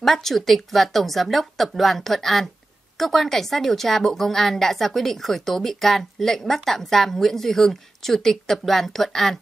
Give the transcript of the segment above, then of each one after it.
Bắt Chủ tịch và Tổng Giám đốc Tập đoàn Thuận An Cơ quan Cảnh sát điều tra Bộ Công an đã ra quyết định khởi tố bị can, lệnh bắt tạm giam Nguyễn Duy Hưng, Chủ tịch Tập đoàn Thuận An.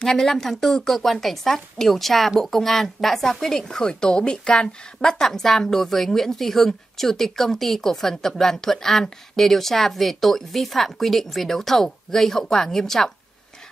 Ngày 15 tháng 4, Cơ quan Cảnh sát điều tra Bộ Công an đã ra quyết định khởi tố bị can, bắt tạm giam đối với Nguyễn Duy Hưng, Chủ tịch Công ty Cổ phần Tập đoàn Thuận An để điều tra về tội vi phạm quy định về đấu thầu, gây hậu quả nghiêm trọng.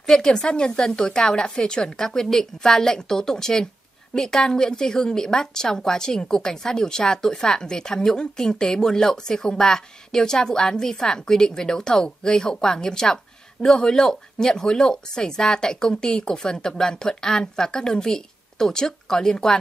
Viện Kiểm sát Nhân dân tối cao đã phê chuẩn các quyết định và lệnh tố tụng trên. Bị can Nguyễn Duy Hưng bị bắt trong quá trình Cục Cảnh sát điều tra tội phạm về tham nhũng, kinh tế buôn lậu C03 điều tra vụ án vi phạm quy định về đấu thầu gây hậu quả nghiêm trọng, đưa hối lộ, nhận hối lộ xảy ra tại công ty cổ phần tập đoàn Thuận An và các đơn vị, tổ chức có liên quan.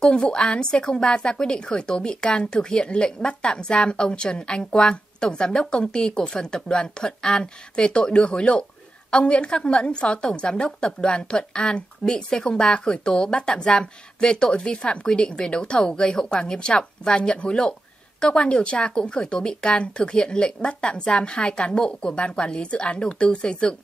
Cùng vụ án C03 ra quyết định khởi tố bị can thực hiện lệnh bắt tạm giam ông Trần Anh Quang, Tổng Giám đốc Công ty Cổ phần Tập đoàn Thuận An về tội đưa hối lộ. Ông Nguyễn Khắc Mẫn, Phó Tổng Giám đốc Tập đoàn Thuận An, bị C03 khởi tố bắt tạm giam về tội vi phạm quy định về đấu thầu gây hậu quả nghiêm trọng và nhận hối lộ. Cơ quan điều tra cũng khởi tố bị can thực hiện lệnh bắt tạm giam hai cán bộ của Ban Quản lý Dự án Đầu tư xây dựng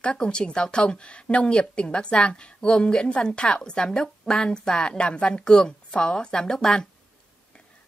các công trình giao thông, nông nghiệp tỉnh Bắc Giang, gồm Nguyễn Văn Thạo, Giám đốc Ban và Đàm Văn Cường, Phó Giám đốc Ban.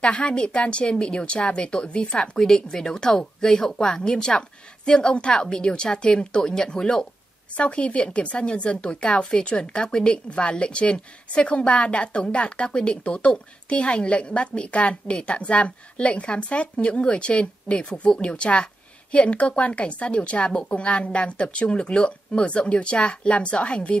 Cả hai bị can trên bị điều tra về tội vi phạm quy định về đấu thầu, gây hậu quả nghiêm trọng. Riêng ông Thạo bị điều tra thêm tội nhận hối lộ sau khi Viện Kiểm sát Nhân dân tối cao phê chuẩn các quyết định và lệnh trên, C03 đã tống đạt các quyết định tố tụng, thi hành lệnh bắt bị can để tạm giam, lệnh khám xét những người trên để phục vụ điều tra. Hiện cơ quan cảnh sát điều tra Bộ Công an đang tập trung lực lượng mở rộng điều tra, làm rõ hành vi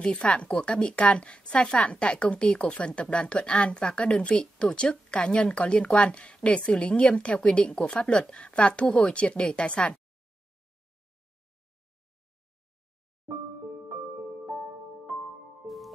vi phạm của các bị can, sai phạm tại công ty cổ phần tập đoàn Thuận An và các đơn vị, tổ chức, cá nhân có liên quan để xử lý nghiêm theo quy định của pháp luật và thu hồi triệt để tài sản.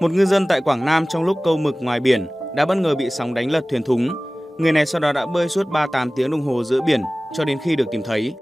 Một ngư dân tại Quảng Nam trong lúc câu mực ngoài biển đã bất ngờ bị sóng đánh lật thuyền thúng. Người này sau đó đã bơi suốt 38 tiếng đồng hồ giữa biển cho đến khi được tìm thấy.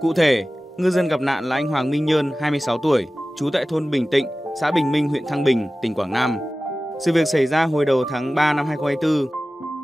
Cụ thể, ngư dân gặp nạn là anh Hoàng Minh Nhơn, 26 tuổi, trú tại thôn Bình Tịnh, xã Bình Minh, huyện Thăng Bình, tỉnh Quảng Nam. Sự việc xảy ra hồi đầu tháng 3 năm 2024.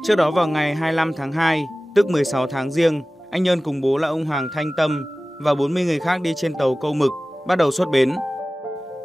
Trước đó vào ngày 25 tháng 2, tức 16 tháng riêng, anh Nhơn cùng bố là ông Hoàng Thanh Tâm và 40 người khác đi trên tàu câu mực, bắt đầu xuất bến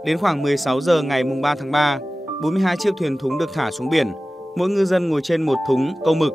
Đến khoảng 16 giờ ngày 3 tháng 3, 42 chiếc thuyền thúng được thả xuống biển. Mỗi ngư dân ngồi trên một thúng câu mực.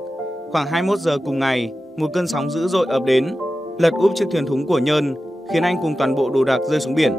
Khoảng 21 giờ cùng ngày, một cơn sóng dữ dội ập đến, lật úp chiếc thuyền thúng của Nhơn, khiến anh cùng toàn bộ đồ đạc rơi xuống biển.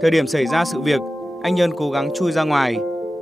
Thời điểm xảy ra sự việc, anh Nhơn cố gắng chui ra ngoài,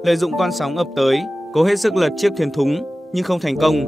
lợi dụng con sóng ập tới, cố hết sức lật chiếc thuyền thúng nhưng không thành công.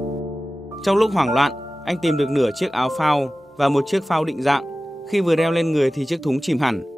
Trong lúc hoảng loạn, anh tìm được nửa chiếc áo phao và một chiếc phao định dạng. Khi vừa đeo lên người thì chiếc thúng chìm hẳn.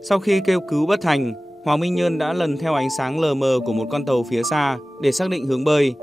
Sau khi kêu cứu bất thành, Hoàng Minh Nhơn đã lần theo ánh sáng lờ mờ của một con tàu phía xa để xác định hướng bơi.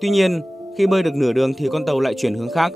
Tuy nhiên, khi bơi được nửa đường thì con tàu lại chuyển hướng khác.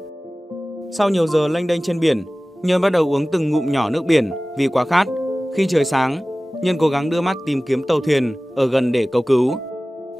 Sau nhiều giờ lênh đênh trên biển, Nhơn bắt đầu uống từng ngụm nhỏ nước biển vì quá khát. Khi trời sáng, Nhân cố gắng đưa mắt tìm kiếm tàu thuyền ở gần để cầu cứu.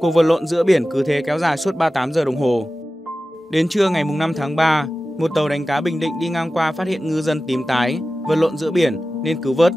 Cuộc vật lộn giữa biển cứ thế kéo dài suốt 38 giờ đồng hồ. Đến trưa ngày 5 tháng 3, một tàu đánh cá Bình Định đi ngang qua phát hiện ngư dân tím tái vật lộn giữa biển nên cứu vớt.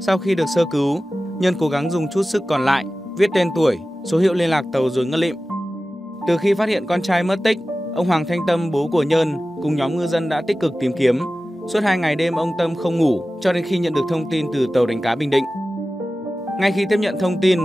Sau khi được sơ cứu, Nhân cố gắng dùng chút sức còn lại, viết tên tuổi, số hiệu liên lạc tàu rồi ngất lịm. Từ khi phát hiện con trai mất tích, ông Hoàng Thanh Tâm, bố của Nhân, cùng nhóm ngư dân đã tích cực tìm kiếm. Suốt hai ngày đêm ông Tâm không ngủ cho đến khi nhận được thông tin từ tàu đánh cá Bình Định. Ngay khi tiếp nhận thông tin,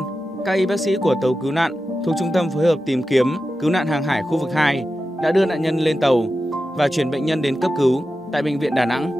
các y bác sĩ của tàu cứu nạn thuộc Trung tâm phối hợp tìm kiếm cứu nạn hàng hải khu vực 2 đã đưa nạn nhân lên tàu và chuyển bệnh nhân đến cấp cứu tại bệnh viện Đà Nẵng.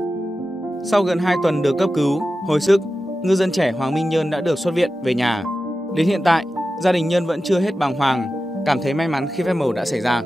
Sau gần 2 tuần được cấp cứu, hồi sức, ngư dân trẻ Hoàng Minh Nhơn đã được xuất viện về nhà. Đến hiện tại, gia đình Nhân vẫn chưa hết bàng hoàng, cảm thấy may mắn khi phép màu đã xảy ra.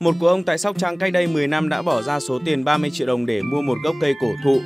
Một cụ ông tại Sóc Trăng cách đây 10 năm đã bỏ ra số tiền 30 triệu đồng để mua một gốc cây cổ thụ.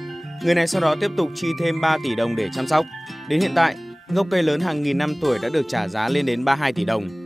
Người này sau đó tiếp tục chi thêm 3 tỷ đồng để chăm sóc. Đến hiện tại, gốc cây lớn hàng nghìn năm tuổi đã được trả giá lên đến 32 tỷ đồng.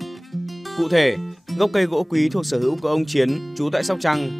Cụ thể, gốc cây gỗ quý thuộc sở hữu của ông Chiến, trú tại Sóc Trăng.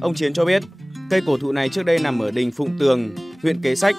Ông Chiến cho biết, cây cổ thụ này trước đây nằm ở đình Phụng Tường, huyện Kế Sách.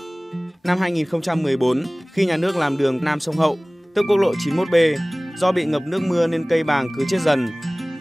Năm 2014, khi nhà nước làm đường Nam Sông Hậu, tức quốc lộ 91B, do bị ngập nước mưa nên cây bàng cứ chết dần.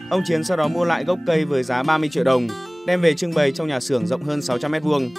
Ông Chiến sau đó mua lại gốc cây với giá 30 triệu đồng, đem về trưng bày trong nhà xưởng rộng hơn 600 m2.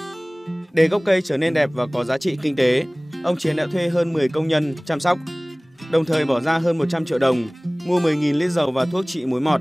Để gốc cây trở nên đẹp và có giá trị kinh tế, ông Chiến đã thuê hơn 10 công nhân chăm sóc, đồng thời bỏ ra hơn 100 triệu đồng mua 10.000 lít dầu và thuốc trị muối mọt.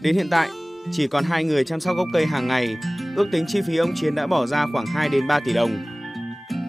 Đến hiện tại, chỉ còn hai người chăm sóc gốc cây hàng ngày Ước tính chi phí ông Chiến đã bỏ ra khoảng 2 đến 3 tỷ đồng.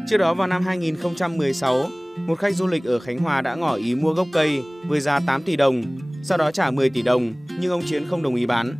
Trước đó vào năm 2016, một khách du lịch ở Khánh Hòa đã ngỏ ý mua gốc cây với giá 8 tỷ đồng, sau đó trả 10 tỷ đồng nhưng ông Chiến không đồng ý bán.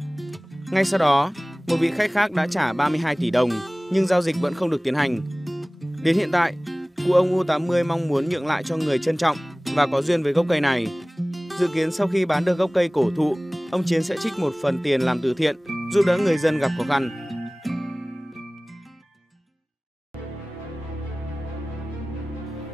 Ngay sau đó, một vị khách khác đã trả 32 tỷ đồng nhưng giao dịch vẫn không được tiến hành. Đến hiện tại, cụ ông U80 mong muốn nhượng lại cho người trân trọng và có duyên với gốc cây này. Dự kiến sau khi bán được gốc cây cổ thụ, ông Chiến sẽ trích một phần tiền làm từ thiện, giúp đỡ người dân gặp khó khăn.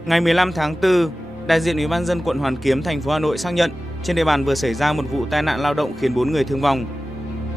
Ngày 15 tháng 4, đại diện Ủy ban dân quận Hoàn Kiếm, thành phố Hà Nội xác nhận trên địa bàn vừa xảy ra một vụ tai nạn lao động khiến 4 người thương vong.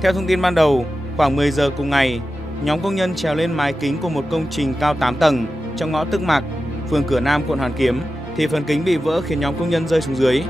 Theo thông tin ban đầu, khoảng 10 giờ cùng ngày, nhóm công nhân trèo lên mái kính của một công trình cao 8 tầng trong ngõ Tức Mạc, phường Cửa Nam, quận Hoàn Kiếm thì phần kính bị vỡ khiến nhóm công nhân rơi xuống dưới.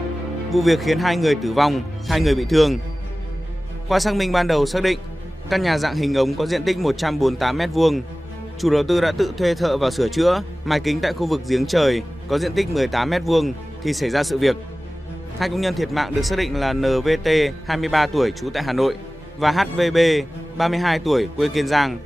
Vụ việc khiến hai người tử vong, hai người bị thương. Qua xác minh ban đầu xác định, căn nhà dạng hình ống có diện tích 148 m2. Chủ đầu tư đã tự thuê thợ vào sửa chữa mái kính tại khu vực giếng trời có diện tích 18 m2 thì xảy ra sự việc. Hai công nhân thiệt mạng được xác định là NVT 23 tuổi trú tại Hà Nội và HVB 32 tuổi quê Kiên Giang.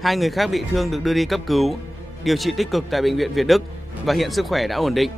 Hai người khác bị thương được đưa đi cấp cứu, điều trị tích cực tại bệnh viện Việt Đức và hiện sức khỏe đã ổn định.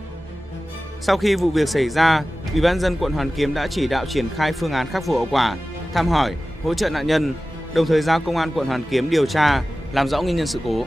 Sau khi vụ việc xảy ra, Ủy ban dân quận Hoàn Kiếm đã chỉ đạo triển khai phương án khắc phục hậu quả, thăm hỏi, hỗ trợ nạn nhân, đồng thời giao công an quận Hoàn Kiếm điều tra, làm rõ nguyên nhân sự cố.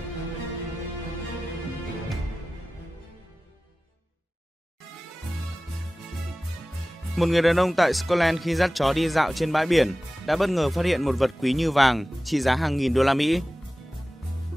Một người đàn ông tại Scotland khi dắt chó đi dạo trên bãi biển đã bất ngờ phát hiện một vật quý như vàng trị giá hàng nghìn đô la Mỹ.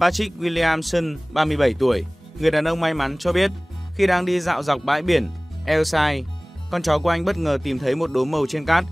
Patrick Williamson, 37 tuổi, người đàn ông may mắn cho biết khi đang đi dạo dọc bãi biển Elsai, con chó của anh bất ngờ tìm thấy một đốm màu trên cát.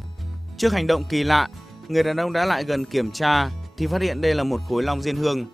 Trước hành động kỳ lạ, người đàn ông đã lại gần kiểm tra thì phát hiện đây là một khối long diên hương.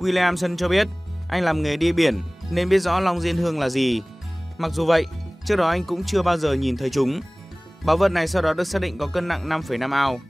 Williamson cho biết anh làm nghề đi biển nên biết rõ long diên hương là gì. Mặc dù vậy, trước đó anh cũng chưa bao giờ nhìn thấy chúng. Báu vật này sau đó được xác định có cân nặng 5,5 ao.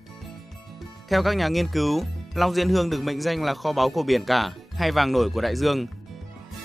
Theo các nhà nghiên cứu, long diên hương được mệnh danh là kho báu của biển cả hay vàng nổi của đại dương.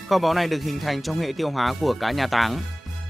Kho báu này được hình thành trong hệ tiêu hóa của cá nhà táng.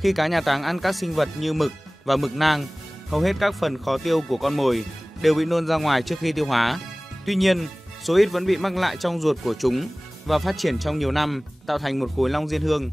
Khi cá nhà táng ăn các sinh vật như mực và mực nang, hầu hết các phần khó tiêu của con mồi đều bị nôn ra ngoài trước khi tiêu hóa. Tuy nhiên, số ít vẫn bị mắc lại trong ruột của chúng và phát triển trong nhiều năm, tạo thành một khối long diên hương.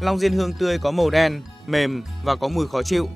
Long diên hương tươi có màu đen, mềm và có mùi khó chịu.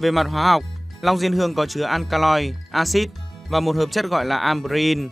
Về mặt hóa học, long diên hương có chứa alkaloid, axit và một hợp chất gọi là ambrin,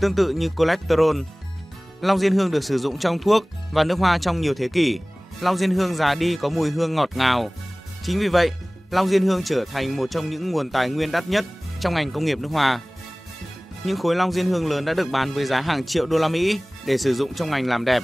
tương tự như cholesterol. Long diên hương được sử dụng trong thuốc và nước hoa trong nhiều thế kỷ. Long diên hương già đi có mùi hương ngọt ngào. Chính vì vậy, long diên hương trở thành một trong những nguồn tài nguyên đắt nhất trong ngành công nghiệp nước hoa. Những khối long diên hương lớn đã được bán với giá hàng triệu đô la Mỹ để sử dụng trong ngành làm đẹp.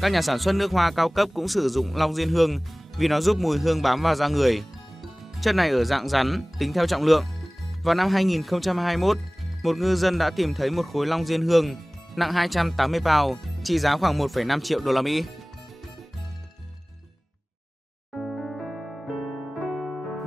Các nhà sản xuất nước hoa cao cấp cũng sử dụng long diên hương vì nó giúp mùi hương bám vào da người. Chất này ở dạng rắn, tính theo trọng lượng. Vào năm 2021, một ngư dân đã tìm thấy một khối long diên hương nặng 280 pound, trị giá khoảng 1,5 triệu đô la Mỹ.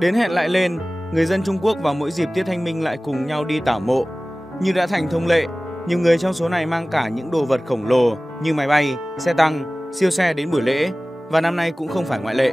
Đến hẹn lại lên, người dân Trung Quốc vào mỗi dịp Tiết Thanh Minh lại cùng nhau đi tảo mộ. Như đã thành thông lệ, nhiều người trong số này mang cả những đồ vật khổng lồ như máy bay, xe tăng, siêu xe đến buổi lễ và năm nay cũng không phải ngoại lệ.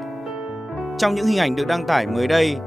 Trong những hình ảnh được đăng tải mới đây,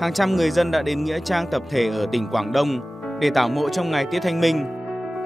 hàng trăm người dân đã đến nghĩa trang tập thể ở tỉnh Quảng Đông để tảo mộ trong ngày Tiết Thanh Minh.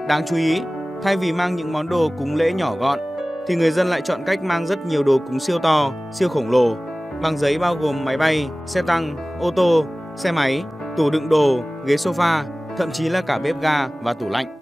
Đáng chú ý, thay vì mang những món đồ cúng lễ nhỏ gọn, thì người dân lại chọn cách mang rất nhiều đồ cúng siêu to, siêu khổng lồ, bằng giấy bao gồm máy bay, xe tăng, ô tô, xe máy, tủ đựng đồ, ghế sofa, thậm chí là cả bếp ga và tủ lạnh.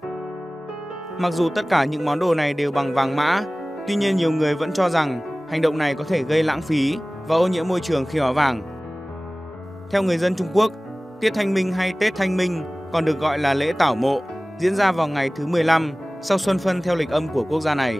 Mặc dù tất cả những món đồ này đều bằng vàng mã, tuy nhiên nhiều người vẫn cho rằng hành động này có thể gây lãng phí và ô nhiễm môi trường khi hóa vàng. Theo người dân Trung Quốc, Tiết Thanh Minh hay Tết Thanh Minh còn được gọi là lễ tảo mộ, diễn ra vào ngày thứ 15 sau xuân phân theo lịch âm của quốc gia này.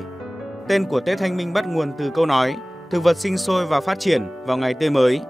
Tên của Tết Thanh Minh bắt nguồn từ câu nói thực vật sinh sôi và phát triển vào ngày tươi mới.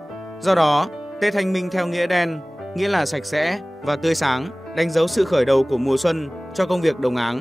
Do đó, Tết Thanh Minh theo nghĩa đen, nghĩa là sạch sẽ và tươi sáng, đánh dấu sự khởi đầu của mùa xuân cho công việc đồng áng.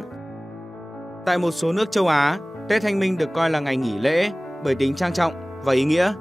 Tại một số nước châu Á, Tết Thanh Minh được coi là ngày nghỉ lễ bởi tính trang trọng và ý nghĩa.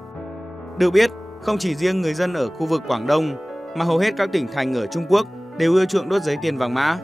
Được biết, không chỉ riêng người dân ở khu vực Quảng Đông mà hầu hết các tỉnh thành ở Trung Quốc đều ưa chuộng đốt giấy tiền vàng mã.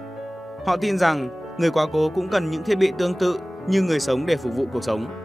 Họ tin rằng người quá cố cũng cần những thiết bị tương tự như người sống để phục vụ cuộc sống.